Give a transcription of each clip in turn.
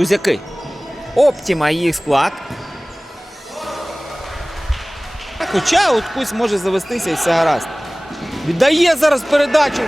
Тузяки. Оптіма їх склад. Хоча от кусь може завестися і все гаразд. Віддає зараз передачу.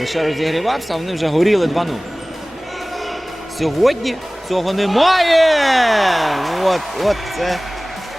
Лише розігрівався, а вони вже горіли 2-0. Сьогодні цього немає. От, от це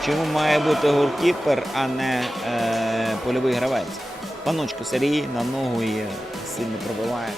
чому має бути голкіпер, а не е, польовий гравець. Паночку Сергій на ногу і сильно пробиває.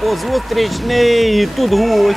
По зустрічний, і тут гусь.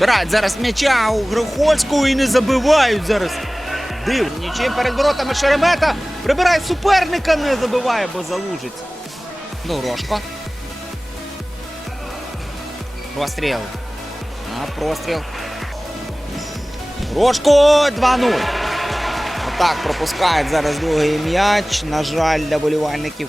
Брать зараз м'яча у Грохольського і не забивають зараз. Див. Нічим перед воротами Шеремета. Прибирає суперника, не забиває, бо залужиться. Ну, Рожко. Простріл. А, простріл. Рожко 2-0. Отак пропускають зараз другий м'яч. На жаль, для болівальників.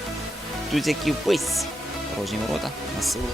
Тут які пись. Порожні ворота на силу.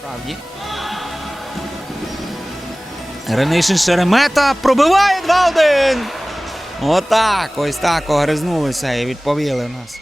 Правді. Гринишин Шеремета пробиває 2-1. Отак, ось так огризнулися і відповіли нас.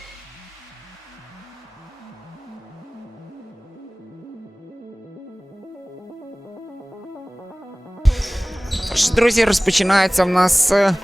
Друзі, розпочинається в нас е,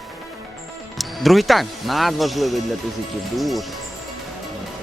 другий тайм. Надважливий для тузиків, дуже.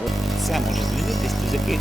От це може змінитись тузяки.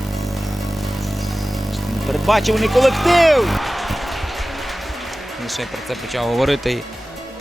Передбачуваний колектив. Лише про це почав говорити.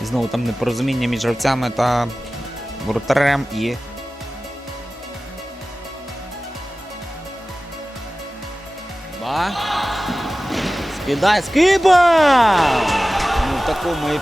І знову там непорозуміння між гравцями та воротарем і. Ба. Скидай, скиба! Ну, в такому і...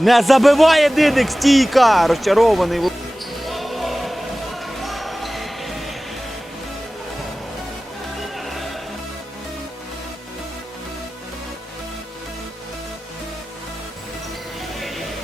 Не забиває Дидик, стійка! Розчарований.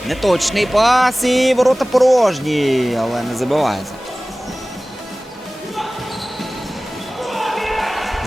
Неточний пас і ворота порожні, але не забивається.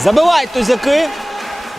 Забивають тузяки.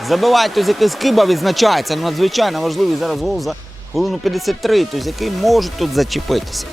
Забивають тузяки. Скиба відзначається. Надзвичайно важливий зараз гол за хвилину 53. Тузяки можуть тут зачепитися.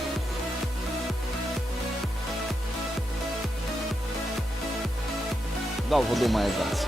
Довго думає зараз.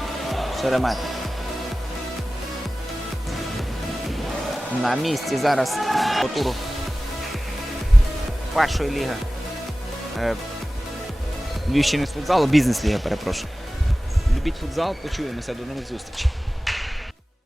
Шеремет. На місці зараз по туру першої ліги. Е, Львівщини з футзалу, бізнес-ліга, перепрошую. Любіть футзал, почуємося, до нових зустрічей.